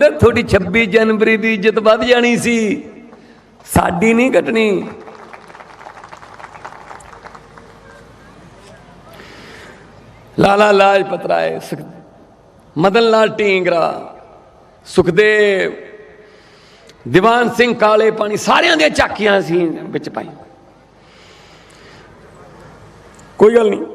ਤੇ ਤੁਹਾਡੀ 26 ਜਨਵਰੀ ਦੀ ਇੱਜ਼ਤ ਵੱਧ ਜਾਣੀ ਸੀ। ਸਾਡੀ ਨਹੀਂ ਘਟਣੀ। ਲਾਲਾ ਲਾਜਪਤ ਰਾਏ, ਸੁਖ- ਮਦਨ ਲਾਲ ਢੀਂਗਰਾ, ਸੁਖਦੇਵ, ਦੀਵਾਨ ਸਿੰਘ ਕਾਲੇ ਪਾਣੀ, ਸਾਰਿਆਂ ਦੀਆਂ ਝਾਕੀਆਂ ਸੀ ਵਿੱਚ ਪਾਈ। ਕੋਈ ਗੱਲ ਨਹੀਂ।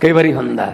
ਕਈ ਵਾਰੀ ਹੁੰਦਾ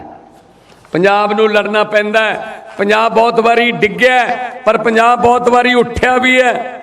ਪੰਜਾਬ ਨੂੰ ਲੜਨਾ ਪੈਂਦਾ ਹੈ। ਪੰਜਾਬ ਬਹੁਤ ਵਾਰੀ ਡਿੱਗਿਆ ਪਰ ਪੰਜਾਬ ਬਹੁਤ ਵਾਰੀ ਉੱਠਿਆ ਵੀ ਹੈ।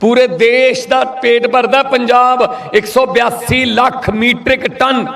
ਪੂਰੇ ਦੇਸ਼ ਦਾ ਪੇਟ ਭਰਦਾ Punjab 182 lakh metric ton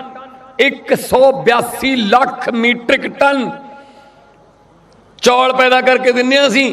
182 lakh metric ton. ਚੌਲ ਪੈਦਾ ਕਰਕੇ ਦਿੰਨੇ ਆ ਅਸੀਂ।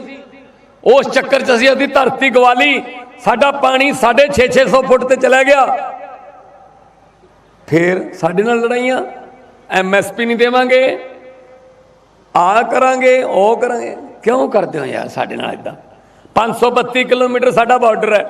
ਉਸ ਚੱਕਰ 'ਚ ਅਸੀਂ ਅੱਧੀ ਧਰਤੀ ਗਵਾਲੀ, ਸਾਡਾ ਪਾਣੀ 6.5 600 ਫੁੱਟ ਤੇ ਚਲਾ ਗਿਆ। ਫਿਰ ਸਾਡੇ ਨਾਲ ਲੜਾਈਆਂ ਐਮਐਸਪੀ ਨਹੀਂ ਦੇਵਾਂਗੇ। ਆ ਕਰਾਂਗੇ, ਉਹ ਕਰਾਂਗੇ। ਕਿਉਂ ਕਰਦੇ ਹੋ ਯਾਰ ਸਾਡੇ ਨਾਲ ਇਦਾਂ 532 ਕਿਲੋਮੀਟਰ ਸਾਡਾ ਬਾਰਡਰ ਹੈ।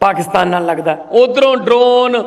ਪਾਕਿਸਤਾਨ ਨਾਲ ਲੱਗਦਾ ਉਧਰੋਂ ਡਰੋਨ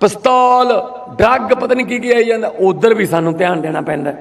ਪਿਸਤੌਲ, ਡਰੱਗ, ਪਤਾ ਨਹੀਂ ਕੀ ਕੀ ਆਈ ਜਾਂਦਾ। ਉਧਰ ਵੀ ਸਾਨੂੰ ਧਿਆਨ ਦੇਣਾ ਪੈਂਦਾ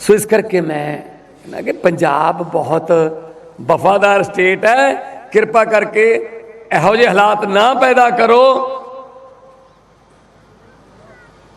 ਸੋ ਇਸ ਕਰਕੇ ਮੈਂ ਕਹਿੰਦਾ ਕਿ ਪੰਜਾਬ ਬਹੁਤ ਵਫਾਦਾਰ ਸਟੇਟ ਹੈ। ਕਿਰਪਾ ਕਰਕੇ ਇਹੋ ਜਿਹੇ ਹਾਲਾਤ ਨਾ ਪੈਦਾ ਕਰੋ।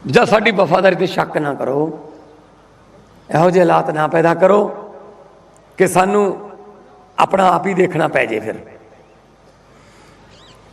ਜਾਂ ਸਾਡੀ ਵਫਾਦਾਰੀ ਤੇ ਸ਼ੱਕ ਨਾ ਕਰੋ। ਇਹੋ ਜਿਹੇ ਹਾਲਾਤ ਨਾ ਪੈਦਾ ਕਰੋ ਕਿ ਸਾਨੂੰ ਆਪਣਾ ਆਪ ਹੀ ਦੇਖਣਾ ਪੈ ਜੇ ਫਿਰ।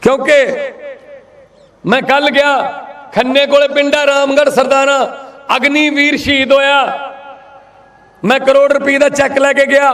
ਕਿਉਂਕਿ ਮੈਂ ਕੱਲ ਗਿਆ, ਖੰਨੇ ਕੋਲੇ ਪਿੰਡਾ ਰਾਮਗੜ੍ਹ ਸਰਦਾਰਾ ਅਗਨੀਵੀਰ ਸ਼ਹੀਦ ਹੋਇਆ। ਮੈਂ ਕਰੋੜ ਰੁਪਏ ਦਾ ਚੈੱਕ ਲੈ ਕੇ ਗਿਆ।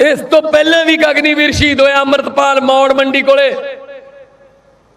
ਇਸ ਤੋਂ ਪਹਿਲਾਂ ਵੀ ਇੱਕ ਅਗਨੀਵੀਰ ਸ਼ਹੀਦ ਹੋਇਆ ਅੰਮ੍ਰਿਤਪਾਲ ਮੌੜ ਮੰਡੀ ਕੋਲੇ।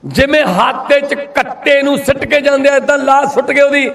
ਜਿਵੇਂ ਹੱਥ 'ਚ ਕੱਟੇ ਨੂੰ ਸਿੱਟ ਕੇ ਜਾਂਦੇ ਆ ਇਦਾਂ ਲਾਸ਼ ਸੁੱਟ ਗਈ ਉਹਦੀ।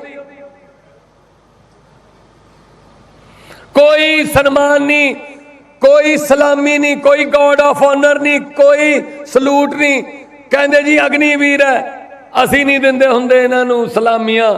ਕੋਈ ਸਨਮਾਨ ਨਹੀਂ, ਕੋਈ ਸਲਾਮੀ ਨਹੀਂ, ਕੋਈ ਗੋਡ ਆਫ ਆਨਰ ਨਹੀਂ, ਕੋਈ ਸਲੂਟ ਨਹੀਂ। ਕਹਿੰਦੇ ਜੀ, ਅਗਨੀਵੀਰ ਹੈ। ਅਸੀਂ ਨਹੀਂ ਦਿੰਦੇ ਹੁੰਦੇ ਇਹਨਾਂ ਨੂੰ ਸਲਾਮੀਆਂ।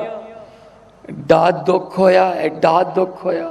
ਐਡਾ ਦੁੱਖ ਹੋਇਆ ਐਡਾ ਦੁੱਖ ਹੋਇਆ।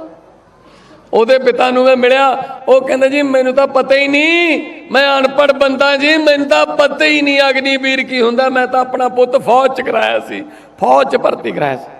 ਉਹਦੇ ਪਿਤਾ ਨੂੰ ਮੈਂ ਮਿਲਿਆ, ਉਹ ਕਹਿੰਦਾ ਜੀ, ਮੈਨੂੰ ਤਾਂ ਪਤਾ ਹੀ ਨਹੀਂ। ਮੈਂ ਅਨਪੜ੍ਹ ਬੰਦਾ ਜੀ, ਮੈਨੂੰ ਤਾਂ ਪਤਾ ਹੀ ਨਹੀਂ ਅਗਨੀਵੀਰ ਕੀ ਹੁੰਦਾ। ਮੈਂ ਤਾਂ ਆਪਣਾ ਪੁੱਤ ਫੌਜ ਚ ਕਰਾਇਆ ਸੀ, ਫੌਜ ਚ ਭਰਤੀ ਕਰਾਇਆ ਸੀ।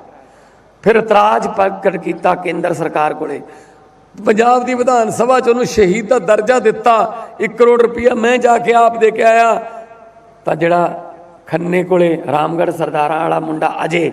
ਫਿਰ ਇਤਰਾਜ਼ ਪ੍ਰਗਟ ਕੀਤਾ ਕੇਂਦਰ ਸਰਕਾਰ ਕੋਲੇ। ਪੰਜਾਬ ਦੀ ਵਿਧਾਨ ਸਭਾ ਚ ਉਹਨੂੰ ਸ਼ਹੀਦ ਦਾ ਦਰਜਾ ਦਿੱਤਾ 1 ਕਰੋੜ ਰੁਪਇਆ ਮੈਂ ਜਾ ਕੇ ਆਪ ਦੇ ਕੇ ਆਇਆ। ਤਾਂ ਜਿਹੜਾ ਖੰਨੇ ਕੋਲੇ ਰਾਮਗੜ੍ਹ ਸਰਦਾਰਾਂ ਵਾਲਾ ਮੁੰਡਾ ਅਜੇ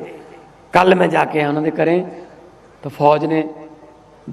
ਕੱਲ ਮੈਂ ਜਾ ਕੇ ਆਇਆ ਉਹਨਾਂ ਦੇ ਘਰੇ। ਤਾਂ ਫੌਜ ਨੇ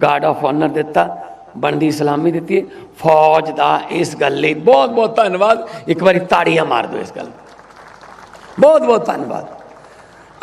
ਗਾਰਡ ਆਫ ਆਨਰ ਦਿੱਤਾ, ਬਣਦੀ ਸਲਾਮੀ ਦਿੱਤੀ। ਫੌਜ ਦਾ ਇਸ ਗੱਲ ਲਈ ਬਹੁਤ ਬਹੁਤ ਧੰਨਵਾਦ। ਇੱਕ ਵਾਰੀ ਤਾੜੀਆਂ ਮਾਰ ਦਿਓ ਇਸ ਗੱਲ ਬਹੁਤ ਬਹੁਤ ਧੰਨਵਾਦ।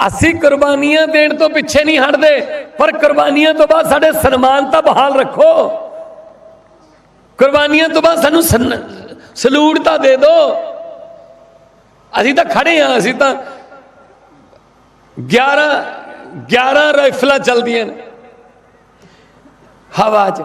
ਅਸੀਂ ਕੁਰਬਾਨੀਆਂ ਦੇਣ ਤੋਂ ਪਿੱਛੇ ਨਹੀਂ ਹਟਦੇ, ਪਰ ਕੁਰਬਾਨੀਆਂ ਤੋਂ ਬਾਅਦ ਸਾਡੇ ਸਨਮਾਨ ਤਾਂ ਬਹਾਲ ਰੱਖੋ। ਕੁਰਬਾਨੀਆਂ ਤੋਂ ਬਾਅਦ ਸਾਨੂੰ ਸਨ- ਸਲੂਟ ਤਾਂ ਦੇ ਦਿਓ ਅਸੀਂ ਤਾਂ ਖੜੇ ਆ ਅਸੀਂ ਤਾਂ 11 11 ਰਾਈਫਲਾਂ ਚੱਲਦੀਆਂ ਨੇ। ਹਵਾ 'ਚ।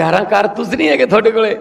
11 ਕਾਰਤੂਸ ਨਹੀਂ ਹੈਗੇ ਤੁਹਾਡੇ ਕੋਲੇ।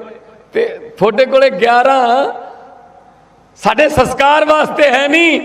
ਤੇ ਤੁਹਾਡੇ ਕੋਲੇ 11 ਸਾਡੇ ਸੰਸਕਾਰ ਵਾਸਤੇ ਹੈ ਨਹੀਂ।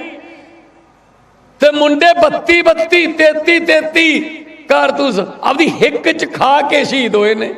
ਤੇ ਮੁੰਡੇ 32 32 33 33 ਕਾਰਤੂਸ ਆਪਦੀ ਹਿੱਕ 'ਚ ਖਾ ਕੇ ਸ਼ਹੀਦ ਹੋਏ ਨੇ।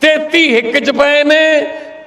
33 ਹਿੱਕ 'ਚ ਪਏ ਨੇ।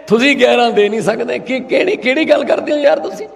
ਤੁਸੀਂ 11 ਦੇ ਨਹੀਂ ਸਕਦੇ। ਕਿ ਕਿਹੜੀ ਕਿਹੜੀ ਗੱਲ ਕਰਦੇ ਹੋ ਯਾਰ ਤੁਸੀਂ?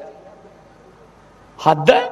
ਹੱਦ ਹੈ।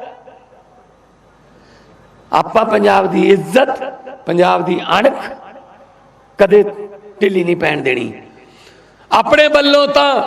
ਆਪਾਂ ਪੰਜਾਬ ਦੀ ਇੱਜ਼ਤ, ਪੰਜਾਬ ਦੀ ਅਣਖ ਕਦੇ ਢਿੱਲੀ ਨਹੀਂ ਪੈਣ ਦੇਣੀ। ਆਪਣੇ ਵੱਲੋਂ ਤਾਂ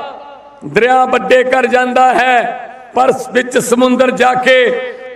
ਦਰਿਆ ਵੱਡੇ ਕਰ ਜਾਂਦਾ ਹੈ, ਪਰ ਵਿੱਚ ਸਮੁੰਦਰ ਜਾ ਕੇ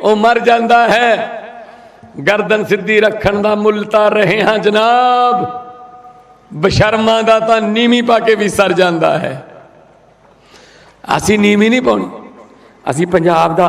ਉਹ ਮਰ ਜਾਂਦਾ ਹੈ। ਗਰਦਨ ਸਿੱਧੀ ਰੱਖਣ ਦਾ ਮੁੱਲ ਤਾਂ ਰਹੇ ਹਾਂ ਜਨਾਬ। ਬਸ਼ਰਮਾਂ ਦਾ ਤਾਂ ਨੀਵੀਂ ਪਾ ਕੇ ਵੀ ਸਰ ਜਾਂਦਾ ਹੈ। ਅਸੀਂ ਨੀਵੀਂ ਨਹੀਂ ਪਾਉਣੀ। ਅਸੀਂ ਪੰਜਾਬ ਦਾ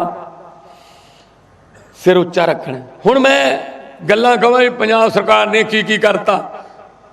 ਸਿਰ ਉੱਚਾ ਰੱਖਣਾ ਹੁਣ ਮੈਂ ਗੱਲਾਂ ਕਹਾਂ ਵੀ ਪੰਜਾਬ ਸਰਕਾਰ ਨੇ ਕੀ ਕੀ ਕਰਤਾ।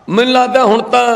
ਮੈਨੂੰ ਲੱਗਦਾ ਹੁਣ ਤਾਂ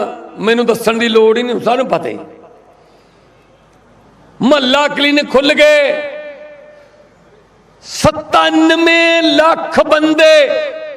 ਮੈਨੂੰ ਦੱਸਣ ਦੀ ਲੋੜ ਹੀ ਨਹੀਂ ਸਾਨੂੰ ਪਤਾ ਹੀ। ਮਹੱਲਾ ਕਲੀਨਿਕ ਖੁੱਲ ਗਏ। 97 ਲੱਖ ਬੰਦੇ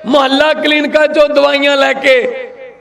ਮਹੱਲਾ ਕਲੀਨਿਕਾਂ ਚੋਂ ਦਵਾਈਆਂ ਲੈ ਕੇ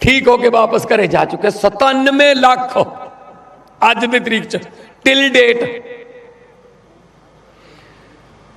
ਠੀਕ ਹੋ ਕੇ ਵਾਪਸ ਘਰੇ ਜਾ ਚੁੱਕੇ। 97 ਲੱਖ ਅੱਜ ਦੀ ਤਰੀਕ ਚ ਟਿਲ ਡੇਟ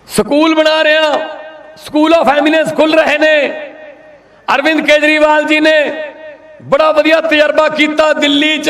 ਸਕੂਲ ਬਣਾ ਰਿਹਾ ਸਕੂਲ ਆਫ ਐਮੀਨੈਂਸ ਖੁੱਲ ਰਹੇ ਨੇ। ਅਰਵਿੰਦ ਕੇਜਰੀਵਾਲ ਜੀ ਨੇ ਬੜਾ ਵਧੀਆ ਤਜਰਬਾ ਕੀਤਾ ਦਿੱਲੀ 'ਚ।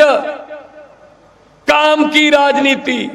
ਕਾਮ ਕੀ ਰਾਜਨੀਤੀ?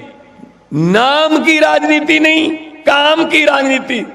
ਨਾਮ ਕੀ ਰਾਜਨੀਤੀ ਨਹੀਂ, ਕਾਮ ਕੀ ਰਾਜਨੀਤੀ?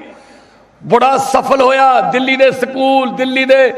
ਬੜਾ ਸਫਲ ਹੋਇਆ ਦਿੱਲੀ ਦੇ ਸਕੂਲ, ਦਿੱਲੀ ਦੇ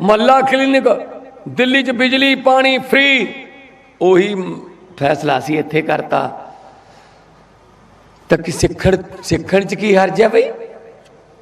ਮੱਲਾ ਕਲੀਨਿਕ। ਦਿੱਲੀ 'ਚ ਬਿਜਲੀ, ਪਾਣੀ ਫ੍ਰੀ ਉਹੀ ਫੈਸਲਾ ਸੀ ਇੱਥੇ ਕਰਤਾ। ਤਾਂ ਕਿ ਸਿੱਖਣ ਸਿੱਖਣ 'ਚ ਕੀ ਹਰਜਿਆ ਬਈ?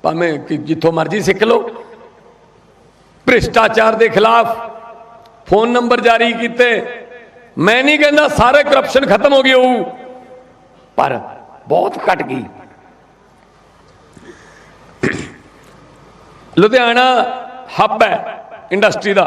ਭਾਵੇਂ ਜਿੱਥੋਂ ਮਰਜ਼ੀ ਸਿੱਖ ਲਓ। ਭ੍ਰਿਸ਼ਟਾਚਾਰ ਦੇ ਖਿਲਾਫ ਫੋਨ ਨੰਬਰ ਜਾਰੀ ਕੀਤੇ। ਮੈਂ ਨਹੀਂ ਕਹਿੰਦਾ ਸਾਰੇ ਕਰਪਸ਼ਨ ਖਤਮ ਹੋ ਗਈ ਹੋਊ, ਪਰ ਬਹੁਤ ਘਟ ਗਈ। ਲੁਧਿਆਣਾ ਹੱਬ ਹੈ ਇੰਡਸਟਰੀ ਦਾ।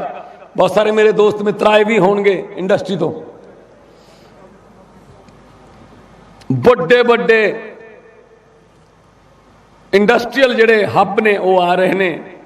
ਬਹੁਤ ਸਾਰੇ ਮੇਰੇ ਦੋਸਤ ਮਿੱਤਰ ਆਏ ਵੀ ਹੋਣਗੇ ਇੰਡਸਟਰੀ ਤੋਂ। ਵੱਡੇ ਵੱਡੇ ਇੰਡਸਟਰੀਅਲ ਜਿਹੜੇ ਹੱਬ ਨੇ, ਉਹ ਆ ਰਹੇ ਨੇ।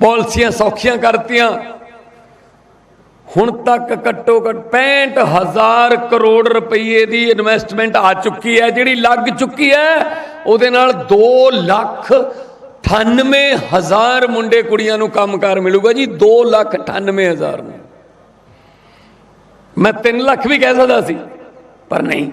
ਪਾਲਿਸੀਆਂ ਸੌਖੀਆਂ ਕਰਤੀਆਂ। ਹੁਣ ਤੱਕ ਘੱਟੋ ਘੱਟ 65000 ਕਰੋੜ ਰੁਪਏ ਦੀ ਇਨਵੈਸਟਮੈਂਟ ਆ ਚੁੱਕੀ ਹੈ। ਜਿਹੜੀ ਲੱਗ ਚੁੱਕੀ ਹੈ, ਉਹਦੇ ਨਾਲ 2 ਲੱਖ 98000 ਮੁੰਡੇ ਕੁੜੀਆਂ ਨੂੰ ਕੰਮਕਾਰ ਮਿਲੂਗਾ ਜੀ। 2 ਲੱਖ 98000 ਨੂੰ। ਮੈਂ 3 ਲੱਖ ਵੀ ਕਹਿ ਸਕਦਾ ਸੀ, ਪਰ ਨਹੀਂ।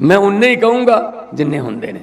ਮੈਂ ਉਨੇ ਹੀ ਕਹੂੰਗਾ, ਜਿੰਨੇ ਹੁੰਦੇ ਨੇ।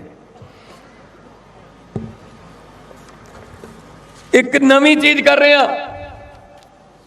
ਇੱਕ ਨਵੀਂ ਚੀਜ਼ ਕਰ ਰਹੇ ਆ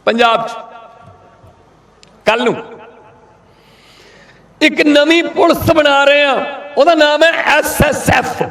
ਪੰਜਾਬ 'ਚ। ਕੱਲ ਨੂੰ। ਇੱਕ ਨਵੀਂ ਪੁਲਿਸ ਬਣਾ ਰਹੇ ਆ ਉਹਦਾ ਨਾਮ ਹੈ ਐਸਐਸਐਫ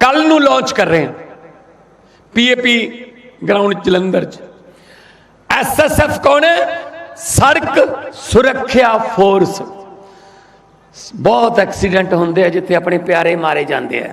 ਕੱਲ ਨੂੰ ਲਾਂਚ ਕਰ ਰਹੇ ਆ ਪੀਏਪੀ ਗਰਾਊਂਡ ਜਲੰਧਰ 'ਚ। ਐਸਐਸਐਫ ਕੌਣ ਹੈ? ਸੜਕ ਸੁਰੱਖਿਆ ਫੋਰਸ ਬਹੁਤ ਐਕਸੀਡੈਂਟ ਹੁੰਦੇ ਆ ਜਿੱਥੇ ਆਪਣੇ ਪਿਆਰੇ ਮਾਰੇ ਜਾਂਦੇ ਆ।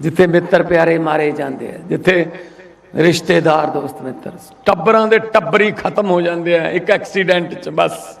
ਜਿੱਥੇ ਮਿੱਤਰ ਪਿਆਰੇ ਮਾਰੇ ਜਾਂਦੇ ਆ, ਜਿੱਥੇ ਰਿਸ਼ਤੇਦਾਰ ਦੋਸਤ ਮਿੱਤਰ। ਟੱਬਰਾਂ ਦੇ ਟੱਬਰੀ ਖਤਮ ਹੋ ਜਾਂਦੇ ਆ, ਇੱਕ ਐਕਸੀਡੈਂਟ 'ਚ ਬਸ।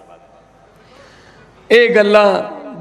ਇਹ ਗੱਲਾਂ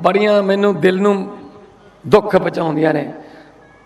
ਬੜੀਆਂ ਮੈਨੂੰ ਦਿਲ ਨੂੰ ਦੁੱਖ ਪਹੁੰਚਾਉਂਦੀਆਂ ਨੇ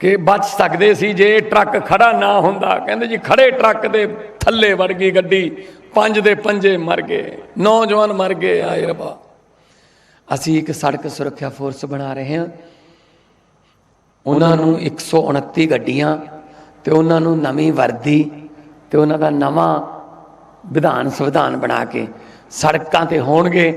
ਕਿ ਬਚ ਸਕਦੇ ਸੀ ਜੇ ਟਰੱਕ ਖੜਾ ਨਾ ਹੁੰਦਾ। ਕਹਿੰਦੇ ਜੀ ਖੜੇ ਟਰੱਕ ਦੇ ਥੱਲੇ ਵੜ ਗਈ ਗੱਡੀ, ਪੰਜ ਦੇ ਪੰਜੇ ਮਰ ਗਏ, ਨੌਜਵਾਨ ਮਰ ਗਏ, ਆਏ ਰੱਬਾ। ਅਸੀਂ ਇੱਕ ਸੜਕ ਸੁਰੱਖਿਆ ਫੋਰਸ ਬਣਾ ਰਹੇ ਹਾਂ। ਉਹਨਾਂ ਨੂੰ 129 ਗੱਡੀਆਂ ਤੇ ਉਹਨਾਂ ਨੂੰ ਨਵੀਂ ਵਰਦੀ ਤੇ ਉਹਨਾਂ ਦਾ ਨਵਾਂ ਵਿਧਾਨ ਸੰਵਿਧਾਨ ਬਣਾ ਕੇ ਸੜਕਾਂ ਤੇ ਹੋਣਗੇ।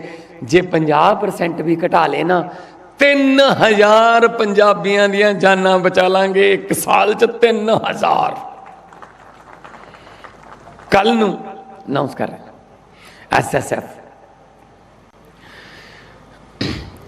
ਜੇ 50% ਵੀ ਘਟਾ ਲੇ ਨਾ 3000 ਪੰਜਾਬੀਆਂ ਦੀਆਂ ਜਾਨਾਂ ਬਚਾ ਲਾਂਗੇ ਇੱਕ ਸਾਲ ਚ 3000 ਕੱਲ ਨੂੰ ਅਨਾਉਂਸ ਕਰ ਰਹੇ ਐਸਐਸਐਫ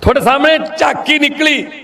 ਤੁਹਾਡੇ ਸਾਹਮਣੇ ਝਾਕੀ ਨਿਕਲੀ।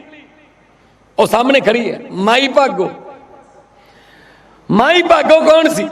ਉਹ ਸਾਹਮਣੇ ਖੜੀ ਹੈ। ਮਾਈ ਭਾਗੋ। ਮਾਈ ਭਾਗੋ ਕੌਣ ਸੀ?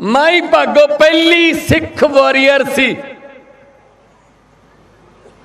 ਮਾਈ ਭਾਗੋ ਪਹਿਲੀ ਸਿੱਖ ਵਾਰੀਅਰ ਸੀ।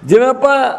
ਜਿਵੇਂ ਆਪਾਂ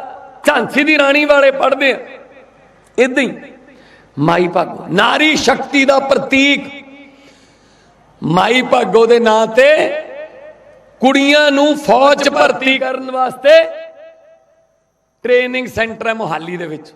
ਝਾਂਸੀ ਦੀ ਰਾਣੀ ਵਾਲੇ ਪੜ੍ਹਦੇ ਆ ਇਦਾਂ ਹੀ। ਮਾਈ ਭਾਗੋ। ਨਾਰੀ ਸ਼ਕਤੀ ਦਾ ਪ੍ਰਤੀਕ। ਮਾਈ ਭਾਗੋ ਦੇ ਨਾਂ ਤੇ ਕੁੜੀਆਂ ਨੂੰ ਫੌਜ ਭਰਤੀ ਕਰਨ ਵਾਸਤੇ ਟ੍ਰੇਨਿੰਗ ਸੈਂਟਰ ਹੈ ਮੋਹਾਲੀ ਦੇ ਵਿੱਚ।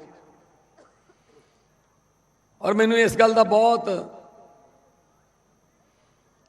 ਔਰ ਮੈਨੂੰ ਇਸ ਗੱਲ ਦਾ ਬਹੁਤ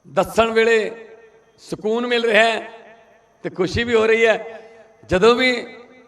ਦੱਸਣ ਵੇਲੇ ਸਕੂਨ ਮਿਲ ਰਿਹਾ ਹੈ ਤੇ ਖੁਸ਼ੀ ਵੀ ਹੋ ਰਹੀ ਹੈ। ਜਦੋਂ ਵੀ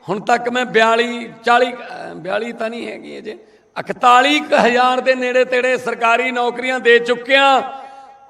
ਹੁਣ ਤੱਕ ਮੈਂ 42 40 ਅਹ 42 ਤਾਂ ਨਹੀਂ ਹੈਗੀ ਅਜੇ 41000 ਦੇ ਨੇੜੇ ਤੇੜੇ ਸਰਕਾਰੀ ਨੌਕਰੀਆਂ ਦੇ ਚੁੱਕਿਆ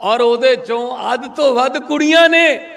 ਔਰ ਉਹਦੇ ਚੋਂ ਅੱਧ ਤੋਂ ਵੱਧ ਕੁੜੀਆਂ ਨੇ